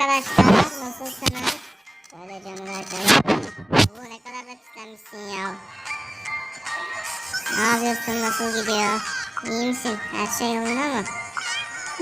arkadaşlar. Nasılsınız? Böyle canım arkadaşlar. Bu ne kadar da pislenmişsin ya. Ne yapıyorsun? Nasıl gidiyor? İyi misin? Her şey yolunda mı?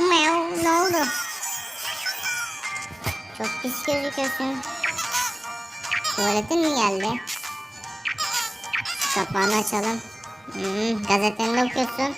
Meow, ne oldu? Çok pis gözüküyorsun. Tuvaletin mi geldi? Kapağını açalım. Hmm, gazeteni okuyorsun.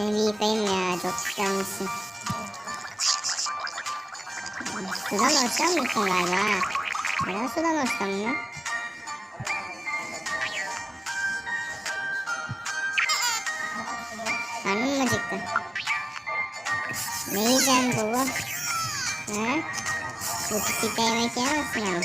Seni bir yıkayayım ya. Çok sıkılmışsın. Sudan hoşlanmıyorsun galiba ha. Neden sudan hoşlanmıyor? Karnın mı acıktı? Ne yiyeceksin baba? Ha? Bu küçükte yemek yemezsin ama.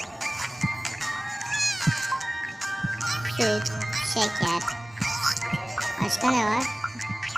Süt, şeker. Başka ne var?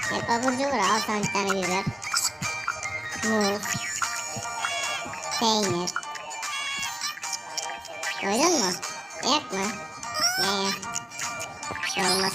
Hep abur cubur al sana bir tane biber. Muz. Peynir. Doydun mu? Yak mı? Ye ye. Bir şey olmaz.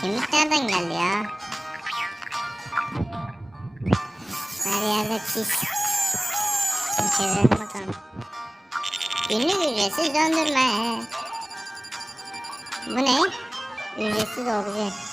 Kemik nereden geldi ya? Her yerde pis. Çevirelim bakalım. Günlük ücretsiz döndürme. Bu ne? Ücretsiz obje.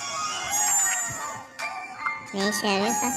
Ne işe yarıyorsa.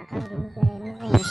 Bakalım günlük görevimiz neymiş.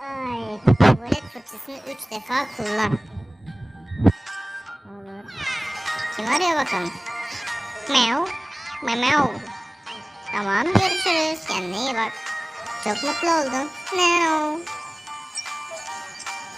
Ay, tuvalet fırçasını üç defa kullan. Olur. Kim arıyor bakalım? Meow. Meow. Tamam görüşürüz. Kendine iyi bak. Çok mutlu oldum. Meow.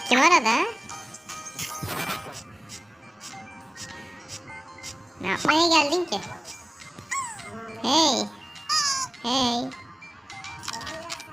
Kim aradı? Ne yapmaya geldin ki? Hey. Hey.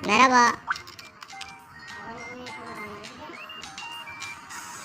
Merhaba.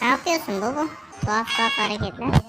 Ne yapıyorsun baba? Tuhaf tuhaf hareketler.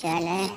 Şöyle.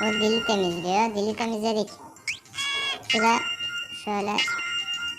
Bu dili temizliyor. Dili temizledik. Bu da şöyle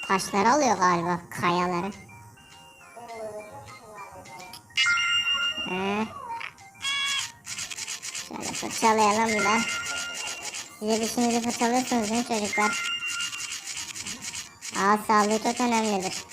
taşları alıyor galiba. Kayaları. He. Şöyle fırçalayalım da. Size dişinizi fırçalıyorsunuz değil mi çocuklar? Ağız sağlığı çok önemlidir.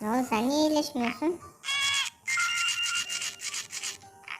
Ne oldu sen niye iyileşmiyorsun?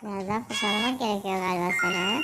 Biraz daha fırçalamak gerekiyor galiba sana.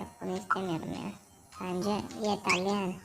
Yok bunu istemiyorum ya. Bence yeterli yani.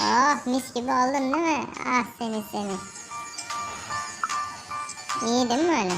Oh mis gibi oldun değil mi? Ah seni seni. İyi değil mi öyle?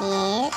Bir.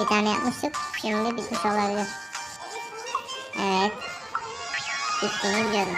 Bir tane yapmıştık. Şimdi bitmiş olabilir. Evet. Bittiğini biliyorum.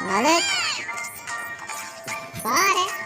Balık. Fare.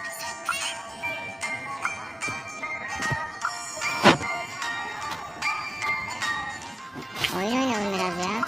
Oyun oynayalım biraz ya.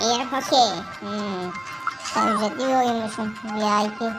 Air hockey. Hmm. Sen ücretli bir oyunmuşsun. VIP.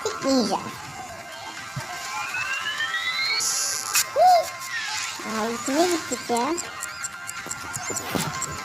Stick Ay kime gittik ya?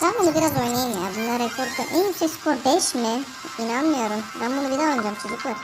Ben bunu biraz oynayayım ya. Bunlar rekor... En yüksek skor 5 mi? İnanmıyorum. Ben bunu bir daha oynayacağım çocuklar.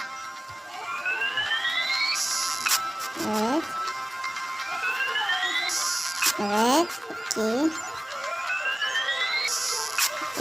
Evet. Evet. 2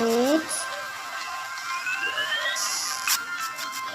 3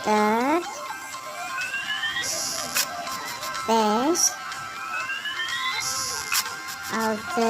4 5 6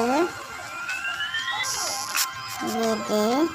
7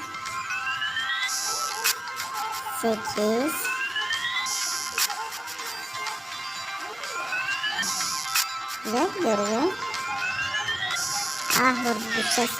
8 Güzel ya. Ah vurdu düşeceğiz.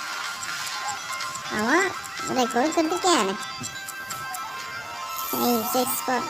Ama rekoru kırdık yani. En yüksek skor.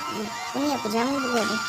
Bunu yapacağımı biliyordum.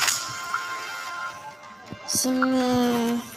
Şimdi...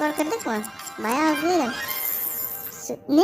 Rekor kırdık mı? Bayağı hızlıydım. Ne?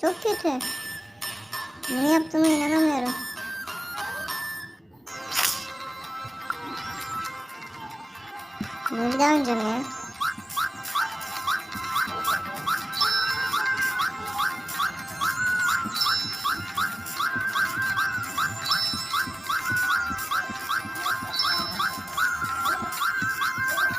Çok kötü. Bunu yaptığıma inanamıyorum. Bunu bir daha oynayacağım ya.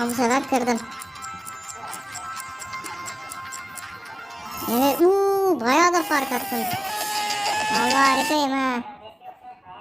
Ama bu sefer kırdım. Evet, uuu, bayağı da fark attım. Allah harikayım ha.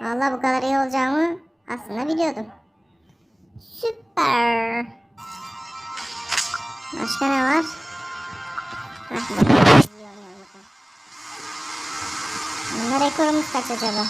Allah bu kadar iyi olacağımı aslında biliyordum. Süper. Başka ne var? Hah, bakalım. Rekorumuz kaç acaba?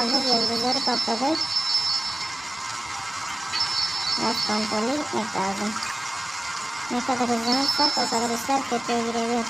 Aldık, yıldızları topladık. Biraz kontrollü gitmek lazım. Ne kadar hızlanırsak o kadar işler kötüye girebilir.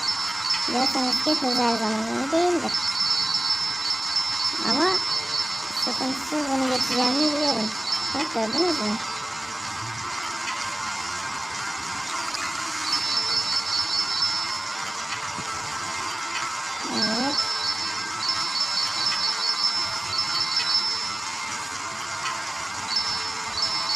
Biliyorsunuz ki hız her zaman iyi değildir. Ama sıkıntısız bunu geçeceğimi biliyorum. Bak gördünüz mü?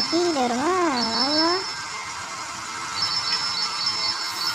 Çok iyi gidiyorum ha valla.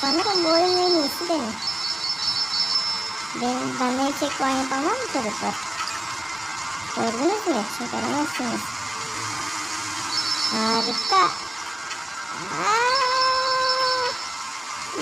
Sanırım bu oyunun en iyisi benim. Benim, benden yapan var mı çocuklar? Gördünüz mü? Çıkaramazsınız. Harika. Aa,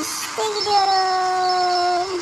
işte gidiyorum.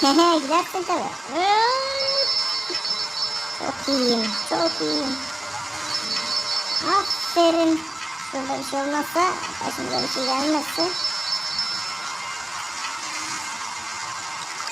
Hehe gidersin tabii. Çok iyiyim, çok iyiyim. Aferin. Şurada bir şey olmazsa, başımıza bir şey gelmezse.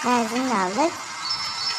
Benzin de aldık.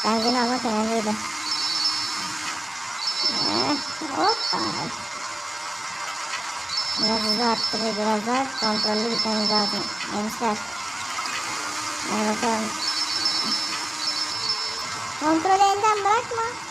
Benzin almak önemliydi. Eh, hoppa. Biraz hızlı arttırıyor, biraz daha kontrollü gitmemiz lazım. Gençler. Hadi bakalım. Kontrolü elden bırakma.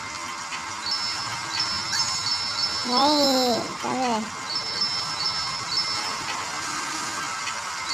Hey, tabii.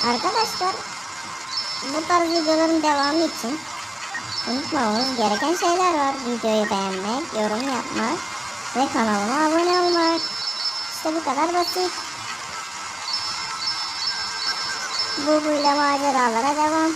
Arkadaşlar, bu tarz videoların devamı için unutmamamız gereken şeyler var. Videoyu beğenmek, yorum yapmak ve kanalıma abone olmak. İşte bu kadar basit. Bu böyle maceralara devam.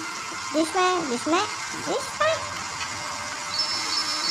Düşme, düşme, düşme.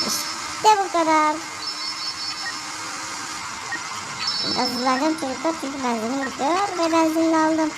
İşte bu kadar. Biraz hızlanacağım çocuklar çünkü benzinim bitiyor ve benzinini aldım.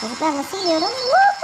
Çocuklar nasıl gidiyorum? Woohoo!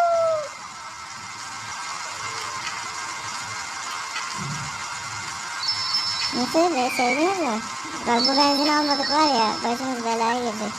Nasıl be sevdiniz mi? Bak bu benzin almadık var ya başımız belaya girdi.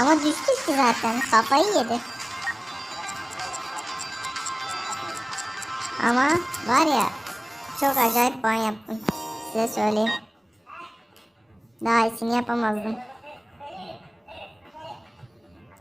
Ama düştük ki zaten kafayı yedi. Ama var ya çok acayip puan yaptım. Size söyleyeyim. Daha iyisini yapamazdım.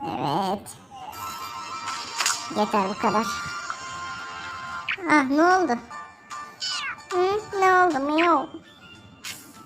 Evet. Yeter bu kadar. Ah ne oldu? Hı, ne oldu? Miyav.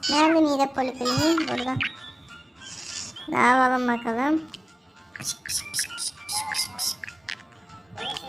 Nerede mide polikliniği? Burada. Dağılalım bakalım.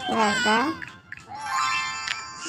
Biraz daha.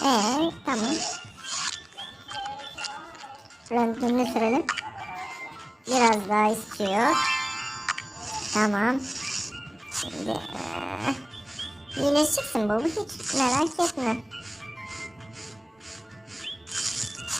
Ee, tamam. Röntgenini sürelim. Biraz daha istiyor. Tamam. Şimdi ee, iyileşeceksin baba hiç merak etme.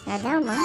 Hadi ama.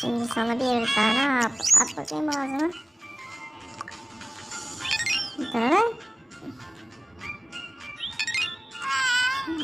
Şimdi sana bir tane at, at bakayım ağzına. Bir tane.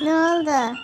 Ne oldu?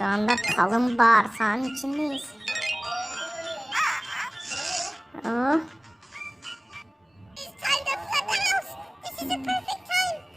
Şu anda kalın bağırsağın içindeyiz. Oh.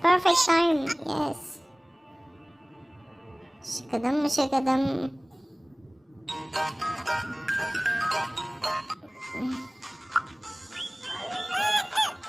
Perfect time. Yes. Şıkıdım mı şıkıdım.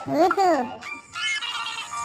Uhu.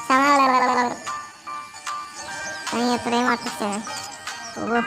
Sana ben yatırayım artık seni. Uhu.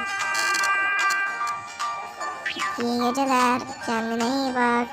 İyi geceler. Kendine iyi bak.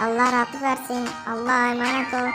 Allah rahatlık versin. Allah'a emanet ol.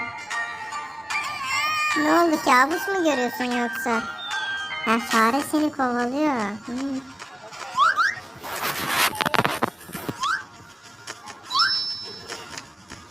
Ne oldu kabus mu görüyorsun yoksa? Ha fare seni kovalıyor. Hmm.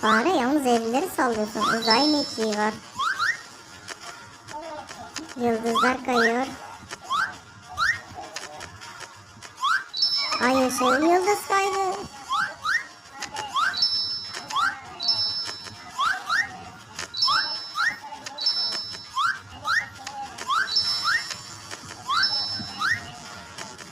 Fare yalnız evlileri sallıyorsun. Uzay mekiği var. Yıldızlar kayıyor. Ay ışığı yıldız kaydı.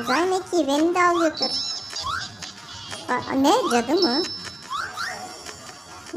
Uzay mekiği beni de al. Aa, ne cadı mı?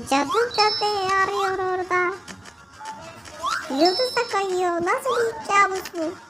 Cadı cadı arıyor orada. Yıldız da kayıyor. Nasıl bir kabus bu?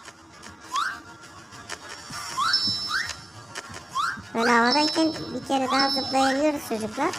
Böyle havadayken bir kere daha zıplayabiliyoruz çocuklar.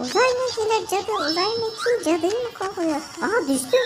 Uzay mekiğiyle cadı, uzay mekiği cadıyı mı kovuyor? Aha düştüm.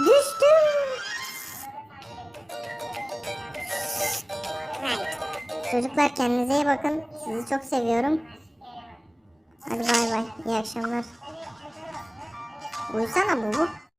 Düştüm. Çocuklar kendinize iyi bakın. Sizi çok seviyorum. Hadi bay bay. İyi akşamlar. Uyusana bu.